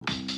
you